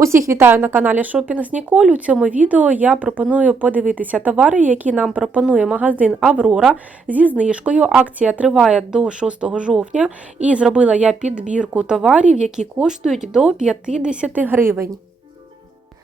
Усіх вітаю на каналі Шопінг з Ніколь. У цьому відео я пропоную подивитися товари, які нам пропонує магазин Аврора зі знижкою. Акція триває до 6 жовтня і зробила я підбірку товарів, які коштують до 50 гривень.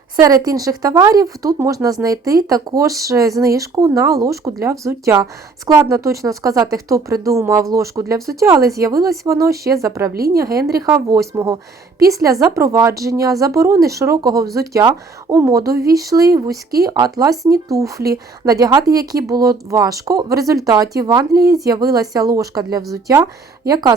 Серед інших товарів тут можна знайти також знижку на ложку для взуття. Складно точно сказати, хто придумав ложку для взуття, але з'явилось воно ще за правління Генріха VIII. Після запровадження заборони широкого взуття у моду ввійшли вузькі атласні туфлі, надягати які було важко. В результаті в Англії з'явилася ложка для взуття, яка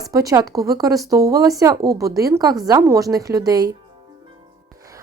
спочатку використовувалася у будинках заможних людей.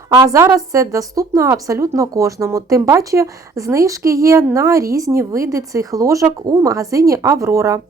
А зараз це доступно абсолютно кожному. Тим паче, знижки є на різні види цих ложок у магазині Аврора.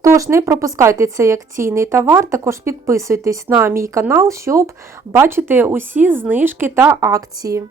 Тож не пропускайте цей акційний товар, також підписуйтесь на мій канал, щоб бачити усі знижки та акції.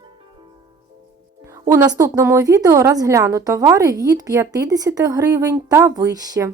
У наступному відео розгляну товари від 50 гривень та вище.